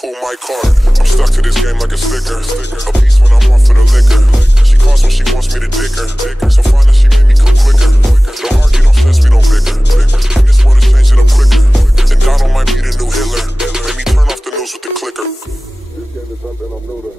pull my card. I'm stuck to this game like a sticker. A piece when I'm off for the liquor. She calls when she wants me to dick her. So finally she made me come quicker. Don't argue, don't stress me, don't this world, is changing up quicker. And Donald might be the new Hitler. Let me turn off the news with the clicker. This game is something I'm new to.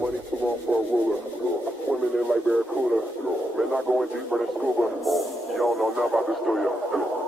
Money too long for a ruler. Swimming in like Barracuda. Man, I going deeper than scuba. You don't know nothing about this, do ya?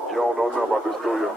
You don't know nothing about this, do ya?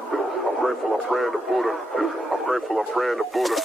I'm grateful, I'm praying to Buddha. I'm grateful, I'm praying to Buddha.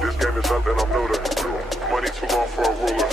This game is something I'm new to. Money too long for a ruler.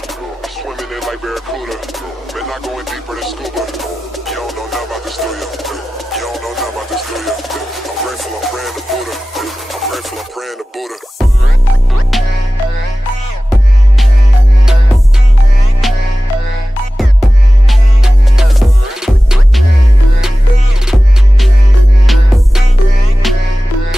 Swimming in like Barracuda. Man, not going deeper than scuba.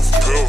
Out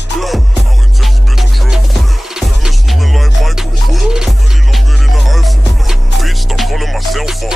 I'm stop calling my cell phone.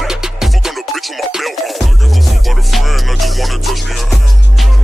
Fuck on the bitch with my belt on. I give a fuck about a friend, I just wanna touch me.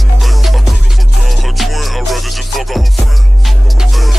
I could've fucked her twin, I'd rather just fuck her friend. Hey.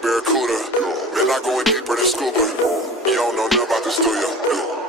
like Barracuda. Man, I going deeper than scuba. You don't know nothing about this, do you?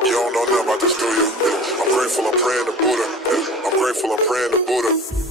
You don't know nothing about this, do you? I'm grateful, I'm praying to Buddha. I'm grateful, I'm praying to Buddha.